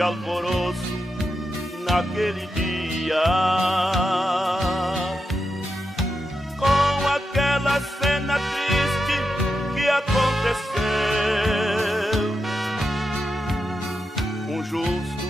grande alvoroço naquele dia. Com aquela cena triste que aconteceu. Um justo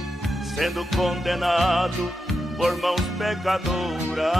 sendo condenado por mãos pecadoras.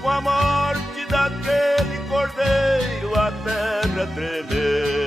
Com a morte daquele cordeiro, a terra tremer.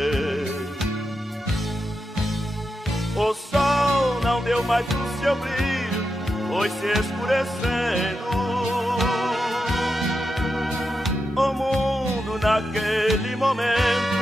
Mais o seu brilho, foi se escurecendo. O mundo naquele momento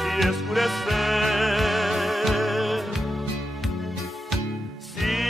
se escureceu.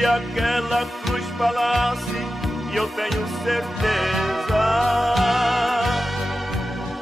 aquela cruz falasse, e eu tenho certeza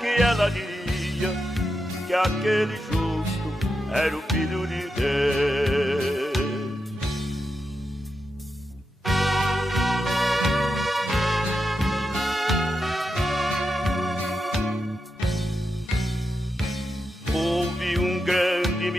que ela diria que aquele justo era o filho de Deus.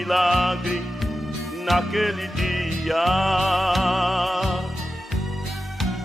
Milagre naquele dia.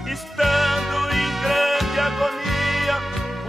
Estando em grande agonia,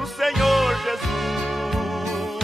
o Senhor Jesus,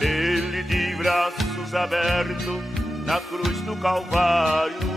Ele de braços abertos na cruz do Calvário.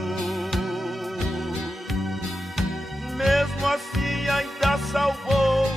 Mesmo assim, ainda salvou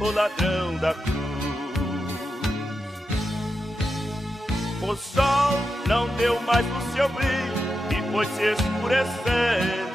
o ladrão da cruz. O sol não deu mais o seu brilho e foi se escurecendo.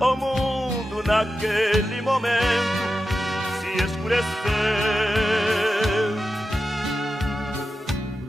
O mundo naquele momento se escureceu.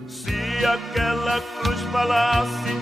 Se aquela cruz falasse,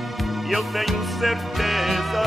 e eu tenho certeza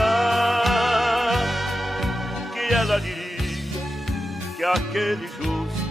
que ela diria que aquele justo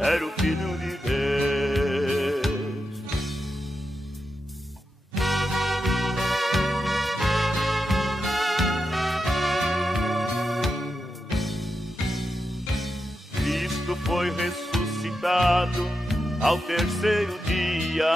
era o filho de Deus. Foi ressuscitado ao terceiro dia.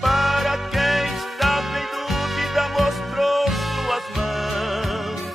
Para quem estava em dúvida, mostrou suas mãos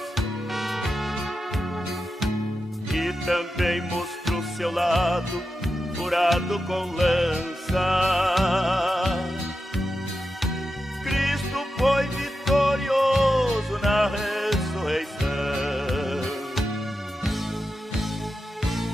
e também mostrou seu lado curado com lança.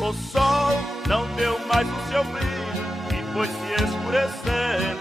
O sol não deu mais o seu brilho e foi se escurecendo.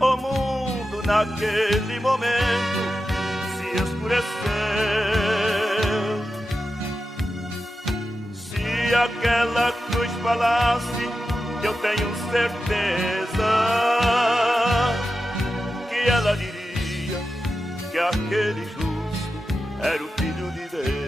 O mundo naquele momento se escureceu. Se aquela cruz falasse, eu tenho certeza que ela diria que aquele justo era o filho de Deus.